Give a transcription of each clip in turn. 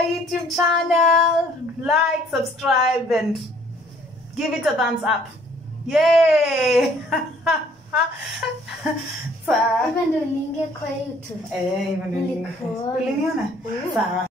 my YouTube channel. Like, subscribe, and give it a thumbs up. Yay! Sawa. Hivyo ndio uliingia kwa YouTube. Eh, hivyo ndio Nilikuona. uliniona? Sawa.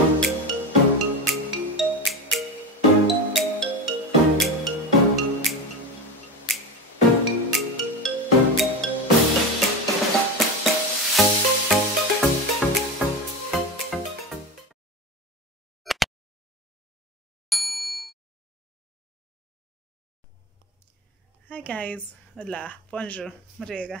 Hi guys, hola, bonjour, Marega.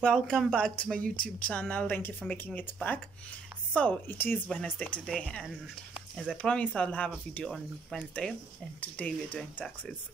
Welcome back to my YouTube channel. Thank you for making it back. So it is Wednesday today, and as I promised, I'll have a video on Wednesday. And today we're doing taxes.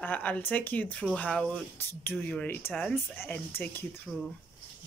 Uh, I'll take you through how to do your returns and take you through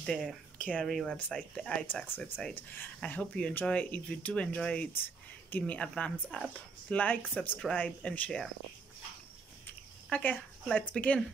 the KRA website, the iTax website. I hope you enjoy. If you do enjoy it, give me a thumbs up, like, subscribe, and share. Okay, let's begin.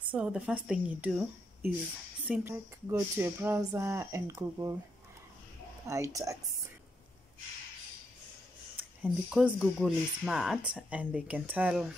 So the first thing you do is simply go to your browser and Google iTax. And because Google is smart and they can tell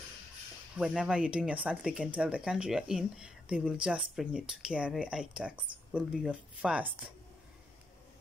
whenever you're doing your search, they can tell the country you're in, they will just bring it to KRA iTax. Will be your first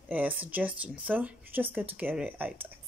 uh, suggestion. So you just go to KRA iTax.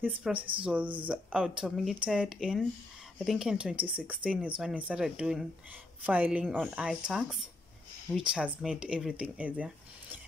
This process was automated in i think in 2016 is when i started doing filing on itax which has made everything easier.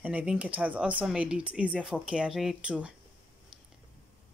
And i think it has also made it easier for kra to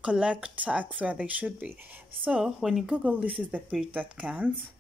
collect tax where they should be. So when you google this is the page that comes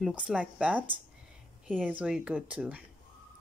looks like that. Here is where you go to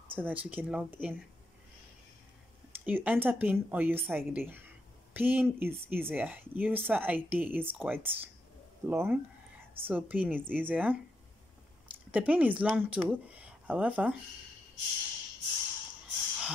so that you can log in. You enter pin or use id pin is easier. User id is quite long so pin is easier. The pin is long too. However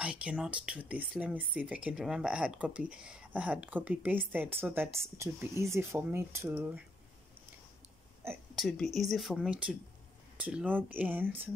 i cannot do this. Let me see if i can remember. I had copy i had copy pasted so that it would be easy for me to uh, it be easy for me to to log in. So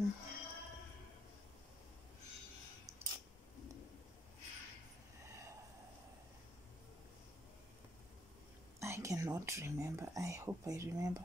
Cannot remember. I hope I remember.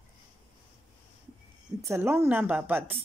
It's a long number, but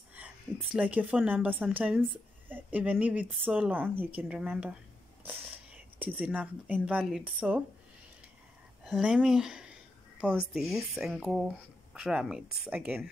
it's like your phone number. Sometimes, even if it's so long, you can remember. It is enough invalid. So, let me pause this and go cram it again.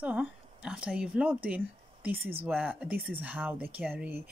So, after you've logged in, this is where this is how the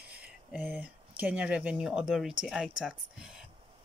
uh, Kenya Revenue Authority iTax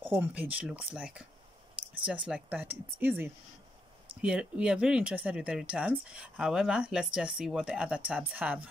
homepage looks like it's just like that. It's easy. We are, we are very interested with the returns. However let's just see what the other tabs have.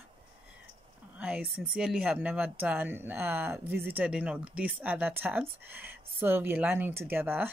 I sincerely have never done uh, visited any of these other tabs. So we're learning together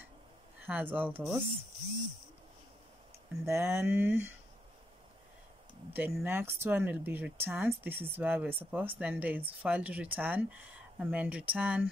has all those. And then the next one will be returns. This is where we're supposed then there is filed return amend return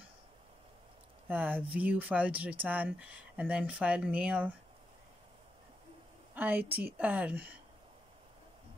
uh, view filed return and then file nil ITR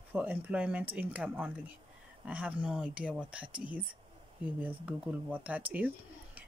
for employment income only. I have no idea what that is. We will Google what that is.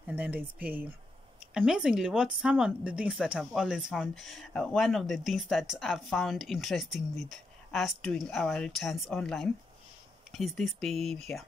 And then there's pay. Amazingly, what some of the things that I've always found, uh, one of the things that I've found interesting with us doing our returns online is this pay here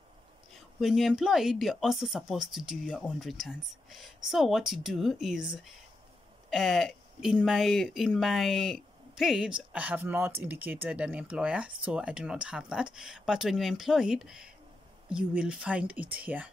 when you're employed you're also supposed to do your own returns. So what you do is uh, in my in my page i have not indicated an employer so i do not have that. But when you're employed you will find it here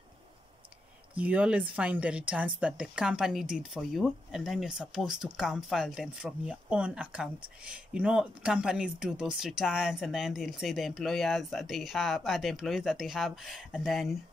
you always find the returns that the company did for you and then you're supposed to come file them from your own account. You know companies do those returns and then they'll say the employers that they have are the employees that they have and then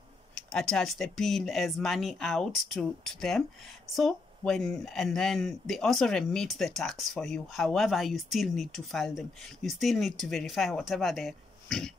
attach the pin as money out to to them. So when and then they also remit the tax for you. However you still need to file them. You still need to verify whatever the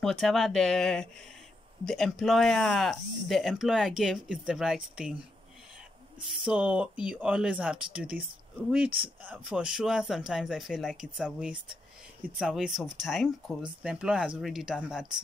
whatever the the employer the employer gave is the right thing. So you always have to do this which for sure sometimes i feel like it's a waste. It's a waste of time because the employer has already done that.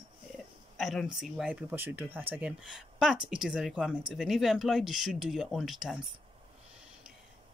I don't see why people should do that again. But it is a requirement. Even if you're employed you should do your own returns.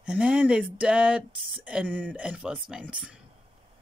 And then there's debt and enforcement.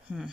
Hmm.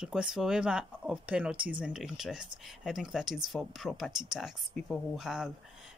Request for waiver of penalties and interest i think that is for property tax people who have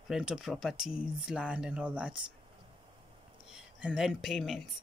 rental properties land and all that and then payments.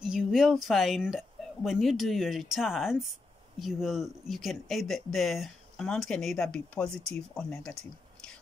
You will find when you do your returns, you will you can either the amount can either be positive or negative.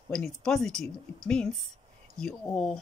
When it's positive, it means you owe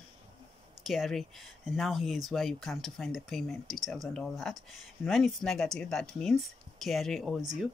KRA, and now here is where you come to find the payment details and all that. And when it's negative, that means KRA owes you.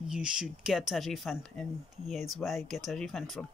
You should get a refund, and here is where you get a refund from.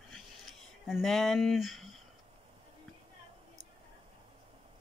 And then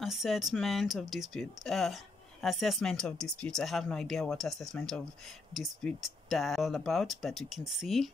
assessment of dispute uh, assessment of disputes i have no idea what assessment of dispute that all about but you can see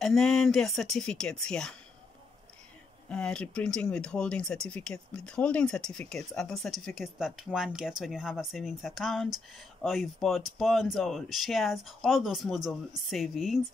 and then there are certificates here uh, reprinting withholding certificates withholding certificates are those certificates that one gets when you have a savings account or you've bought bonds or shares all those modes of savings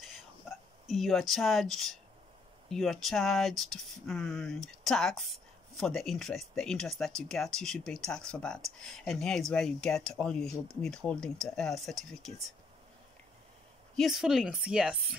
you are charged you are charged um, tax for the interest, the interest that you get, you should pay tax for that. And here is where you get all your withholding uh, certificates. Useful links, yes.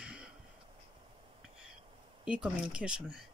E-communication. Larger.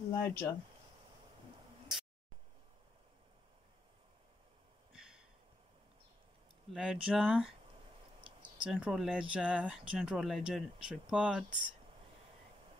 Ledger, Ledger, general ledger, general ledger report,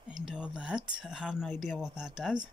and all that. I have no idea what that does.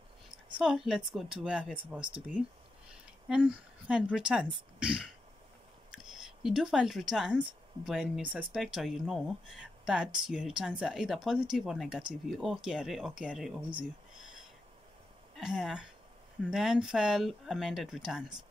So let's go to where we're supposed to be and file returns. you do file returns when you suspect or you know that your returns are either positive or negative. You owe KRA or KRA owes you. Uh, then file amended returns.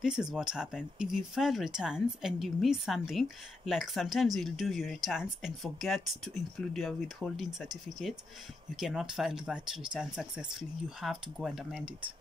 This is what happens if you file returns and you miss something like sometimes you'll do your returns and forget to include your withholding certificate you cannot file that return successfully. You have to go and amend it.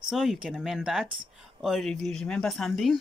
So you can amend that. Or if you remember something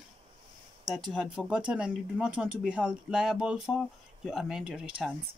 that you had forgotten and you do not want to be held liable for you amend your returns.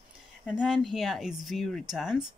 And then here is view returns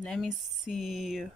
let me see.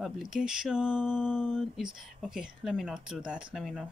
Obligation is okay let me not do that. Let me know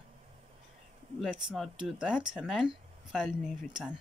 let's not do that. And then file new return.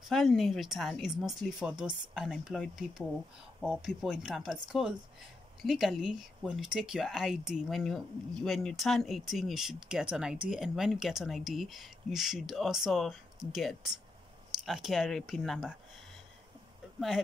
File new return is mostly for those unemployed people or people in campus. Because legally when you take your id when you when you turn 18 you should get an id and when you get an id you should also get a KRA pin number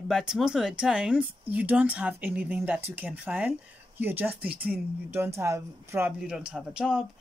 but most of the times you don't have anything that you can file. You're just 18 you don't have probably don't have a job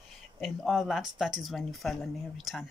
and all that. That is when you file a new return.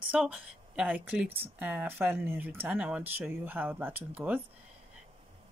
So i clicked uh, file new return. I want to show you how that one goes.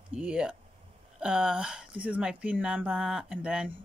Yeah. Uh, this is my pin number and then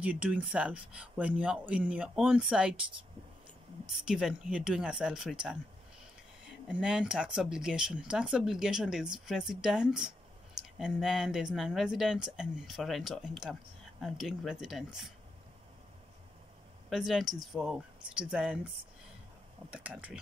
you're doing self. When you're in your own site it's given. You're doing a self return and then tax obligation. Tax obligation is resident and then there's non-resident and for rental income. I'm doing residents. Resident is for citizens of the country.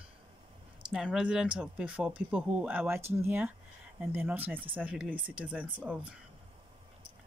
Non-resident of for people who are working here and they're not necessarily citizens of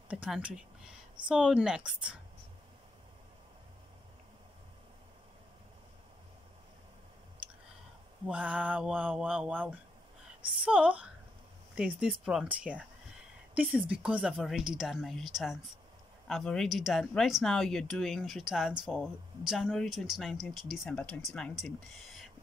the country. So next wow wow wow wow so there's this prompt here this is because I've already done my returns. I've already done, right now you're doing returns for January 2019 to December 2019.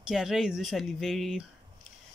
KRA is usually very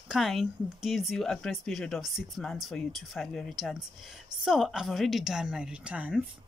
kind, gives you a grace period of six months for you to file your returns. So I've already done my returns.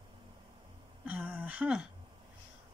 Uh-huh.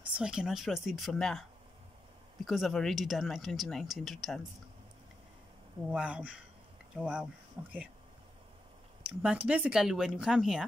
So I cannot proceed from there because I've already done my 2019 returns. Wow. Wow. Okay. But basically, when you come here,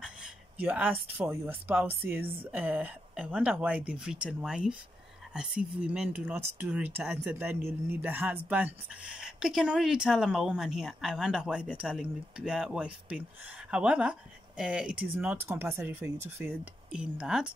you're asked for your spouse's. Uh, I wonder why they've written wife. as if women do not do returns and then you'll need a husband. They can already tell I'm a woman here. I wonder why they're telling me their wife pin. However, uh, it is not compulsory for you to fill in that.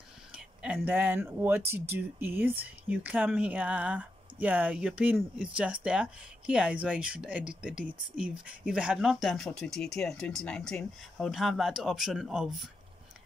And then what you do is you come here yeah your pin is just there. Here is where you should edit the dates. If if i had not done for 2018 and 2019 i would have that option of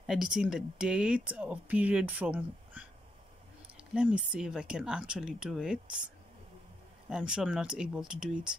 editing the date or period from let me see if i can actually do it. I'm sure i'm not able to do it.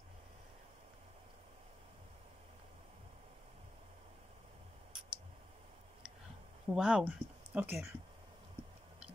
Wow. Okay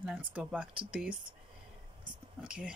let's go back to this. Okay.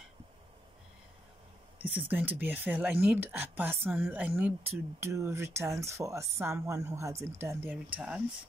This is going to be a fail. I need a person i need to do returns for someone who hasn't done their returns.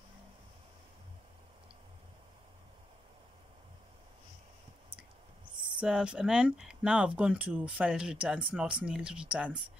Self and then now i've gone to file returns not nil returns.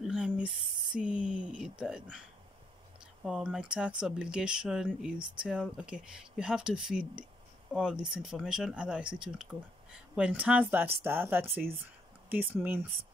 Let me see that. Oh my tax obligation is still okay. You have to feed all this information otherwise it won't go. When it has that star that says this means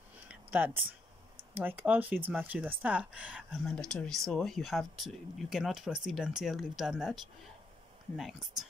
that like all feeds marked with a star are mandatory. So you have to you cannot proceed until you've done that. Next.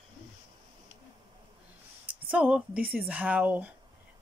So this is how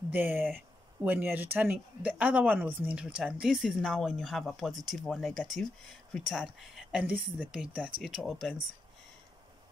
the when you're returning the other one was nil return this is now when you have a positive or negative return. And this is the page that it opens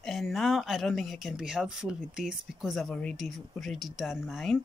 and now i don't think i can be helpful with this because i've already already done mine.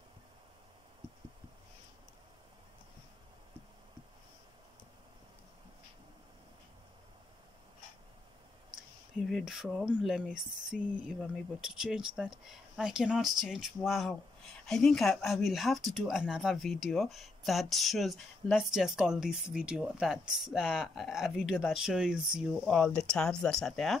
Period from. Let me see if i'm able to change that. I cannot change. Wow i think i, I will have to do another video that shows let's just call this video that uh, a video that shows you all the tabs that are there.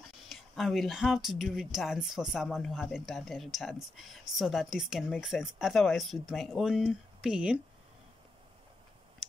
I will have to do returns for someone who haven't done their returns so that this can make sense. Otherwise, with my own pin,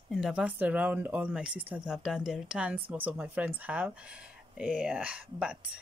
and I've asked around, all my sisters have done their returns, most of my friends have. Yeah but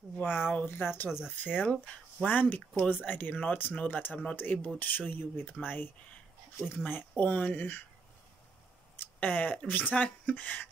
wow that was a fail one because i did not know that i'm not able to show you with my with my own uh return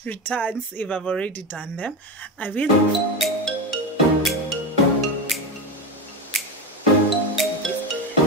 returns if i've already done them i will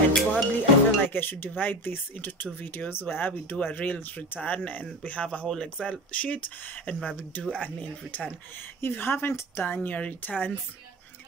and probably I feel like I should divide this into two videos where we do a real return and we have a whole Excel sheet and where we do a nil return. If you haven't done your returns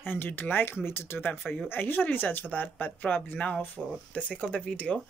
and you'd like me to do them for you, I usually charge for that, but probably now for the sake of the video,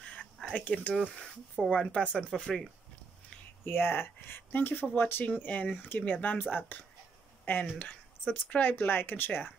I can do for one person for free. Yeah, thank you for watching and give me a thumbs up and subscribe, like and share.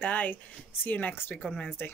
Bye. See you next week on Wednesday.